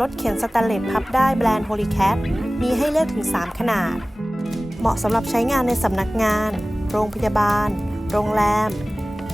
รถเข็นสแตนเลสพับได้แบรนด์ Holycat มีให้เลือกถึง 3 ขนาด เหมาะสำหรับใช้งานในสำนักงาน โรงพยาบาล โรงแรม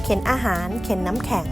เข็นอาหาร เข็นน้ำแข็ง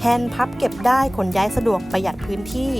แฮนด์พับเก็บได้ขนย้ายสะดวกประหยัดพื้นที่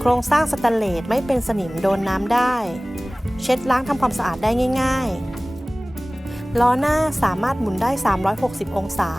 โครงสร้างสแตนเลสไม่เป็นสนิมโดนน้ำได้ เช็ดล้างทำความสะอาดได้ง่าย ๆ ล้อหน้าสามารถหมุนได้ 360 องศา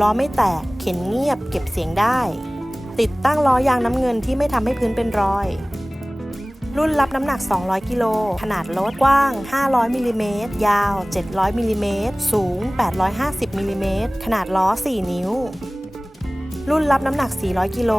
ล้อไม่แตก เข็นเงียบ เก็บเสียงได้ ติดตั้งล้อยางน้ำเงินที่ไม่ทำให้พื้นเป็นรอย รุ่นรับน้ำหนัก 200 กิโล ขนาดรถกว้าง 500มิลลิเมตร ยาว 700มิลลิเมตร สูง 850มิลลิเมตร ขนาดล้อ 4 นิ้ว รุ่นรับน้ำหนัก 400 กิโล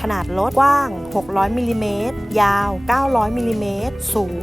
ขนาดรถกว้าง 600มิลลิเมตร ยาว 900มิลลิเมตร สูง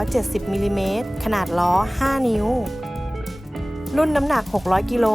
870มิลลิเมตร ขนาดล้อ 5 นิ้ว รุ่นน้ำหนัก 600 กิโล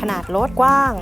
ขนาดรถกว้าง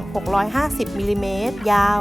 650มิลลิเมตรยาว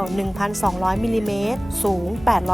1,200มิลลิเมตรสูง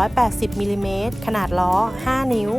880มิลลิเมตรขนาดล้อ 5 นิ้ว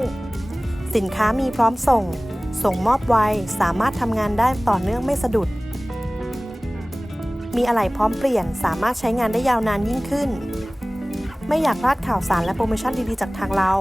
สินค้ามีพร้อมส่ง ส่งมอบไว สามารถทำงานได้ต่อเนื่องไม่สะดุด มีอะไหล่พร้อมเปลี่ยน สามารถใช้งานได้ยาวนานยิ่งขึ้น ไม่อยากพลาดข่าวสารและโปรโมชั่นดีๆจากทางเรา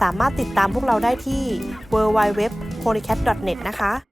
สามารถติดตามพวกเราได้ที่ www.polycat.net นะคะ